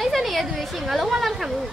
နေတဲ့သူတွေရှိရင်ငါလုံးဝလက်မခံဘူး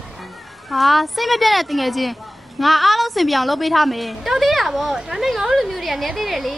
ဟာစိတ်မပြတ်တဲ့တငယ်ချင်းငါအားလုံးစင်ပြအောင်လုပ်ပေးထားမယ်တော်သေးတာပေါ့ဒါနဲ့ငါတို့လူမျိုးတွေကနဲသေးတယ်လေ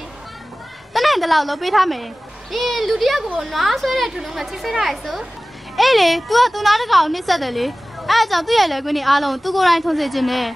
တနေ့တလောက်လုပ်ပေးထားမယ်ဒီလူတယောက်ကိုနွားဆွဲတဲ့ထုံထုံကချစ်စစ်ထားရဆိုအေးလေ तू ကသူနာတကောင်နှိမ့်ဆက်တယ်လေအဲ့ဒါကြောင့်သူ့ရဲ့လက်ကွင်းတွေအားလုံးသူကိုယ်တိုင်ထုံးစေခြင်းနဲ့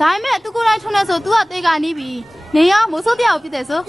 ဒါပေမဲ့သူကိုယ်တိုင်ထုံးနေဆို तू ကတေးကနီးပြီနေရမိုးစိုးတရားကိုပြစ်တယ်ဆို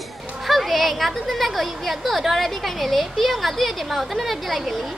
ဟုတ်တယ်ငါသူ့တနက်ကိုယူပြီးတော့သူ့ကိုတော်ရဲပြစ်ခိုင်းတယ်လေပြီးတော့ငါသူ့ရဲ့တင်မကိုတနက်နဲ့ပြစ်လိုက်တယ်လေ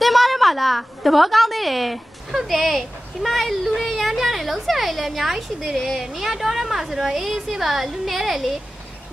တင်မထဲမှာလားတဘောကောင်းသေးတယ်ဟုတ်တယ်ဒီမှာလူတွေရမ်းများတယ်လုံးဆက်ရည်လည်းအများကြီးရှိသေးတယ်နေရတော်ရဲမှာဆိုတော့အေးဆေးပါလူနဲတယ်လေ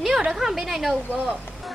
နေတော့တစ်ခါမပေးနိုင်တော့ဘူးပေါ့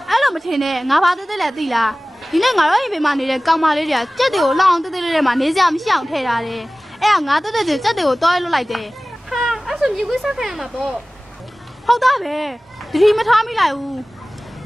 အဲ့လိုမထင်နဲ့ငါဘာသေးသေးလဲသိလားဒီနေ့ငါတို့အိမ်ပေမှာနေတဲ့ကောင်မလေးတွေကကြက်တွေကိုလောက်အောင်သေးသေးလေးတွေမှာနေစရာမရှိအောင်ထည့်ထားတယ်အဲ့ဒါငါသေးသေးချင်းကြက်တွေကိုတောရဲလွတ်လိုက်တယ်ဟာအဲ့ဆိုမြေခွေးဆောက်ခံရမှာပေါ့ဟုတ်တာပဲတတိမထားမိလိုက်ဘူး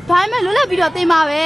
ဒါပေမဲ့လွတ်လပ်ပြီးတော့တင်ပါပဲ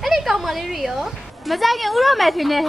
အဲ့ဒီကောင်မလေးတွေရော မကြိုက်ခင်ဥရောမယ်ထင်တယ်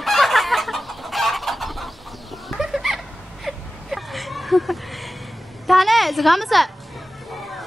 ဒါနဲ့စကားမဆက်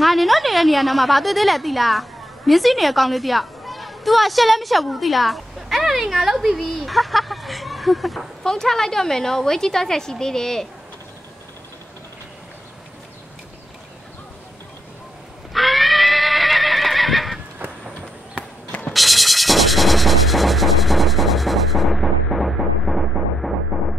ငါနေတော့နေတဲ့နေရာနာမှာဘာတွေ့သေးလဲသိလားမြင်းစီနေတဲ့ကောင်လေးတယောက် तू ကရှက်လည်းမရှက်ဘူးသိလားအဲ့ဒါတွေငါလုပ်ပြီးပြီဖုန်းချလိုက်တော့မယ်နော်ဝေးကြည့်တော့ဆက်ရှိသေးတယ်